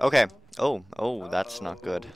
Okay. Oh, oh, that's not good.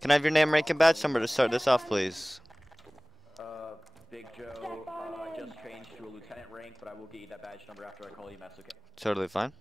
Can I have your name, rank, and badge number to start this off, please? Uh, Big Joe, uh, I just changed to a lieutenant rank, but I will get you that badge number after I call you, mess, okay? Totally fine.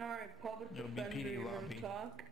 Alright, public It'll defender, you wanna talk?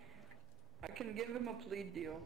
I can give him a plea deal.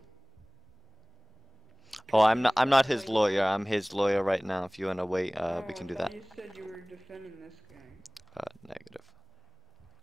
Oh, I'm not. I'm not his lawyer. I'm his lawyer right now. If you wanna wait, uh, we Oh, can do that. You said you were defending this guy. Uh, negative.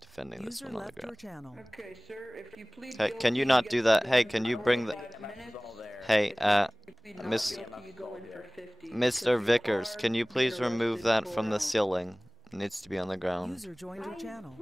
Defending this one on the ground. channel. Okay, sir, if you plead Hey, can you you not do that? Hey, can you bring the- 45 Mess is minutes. all there. Hey, uh, If you plead not Miss- guilty, you go in for 50, Mr. Vickers, can you please remove that from the ceiling? It needs to be on the ground. User joined your I channel.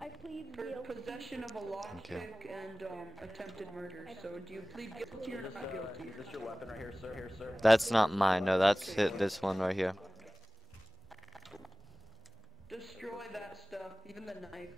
Plead, I plead For guilty. possession of a lockpick Okay. and um, attempted murder. So do you plead guilty or not guilty? Is this your weapon right here, sir? Here, sir? That's not mine. No, that's hit this one right here. Destroy that stuff, even the knife.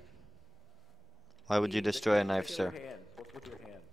Why would you destroy a knife, sir? hands? What's with your hands?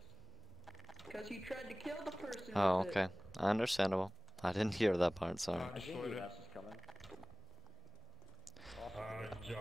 Because you tried to kill the person Oh, with it. okay. Understandable. I didn't hear that part. Sorry. I I destroyed it. EMS is coming. Uh, John.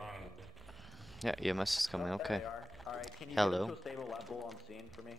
Yeah, EMS is coming. There Okay. they. Alright, can you Hello. get to a stable level on scene for me?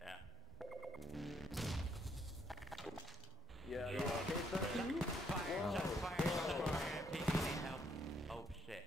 Yeah. Yeah, you okay, sir? Fire, shot fire, shot fire. Need help. Oh shit.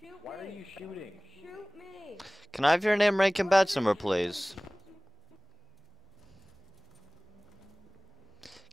Shoot Why are you shooting? Shoot me. Can I have your name, rank, and badge number, please?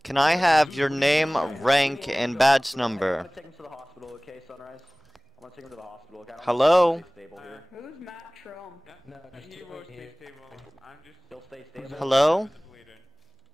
Can I have your name, rank, and badge I'm number? Gonna take him to the hospital, okay, Sunrise? I'm gonna take him to the hospital, okay? Hello? think stable here. Who's Matt Trump? No, just He will it stay here. stable. I'm just. He'll stay stable. Hello?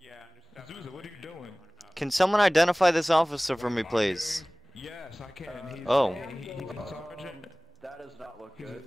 Yeah, I'm just. Azusa, what are you doing? Can someone identify this officer for me, please? Yes, I can. He's, Oh. He, he's a sergeant. That does not look good.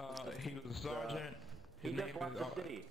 uh, he was a sergeant. He His just name left is, the uh, city.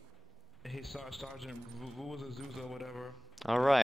He's Sergeant Vu- Vu was Azusa, whatever. All right.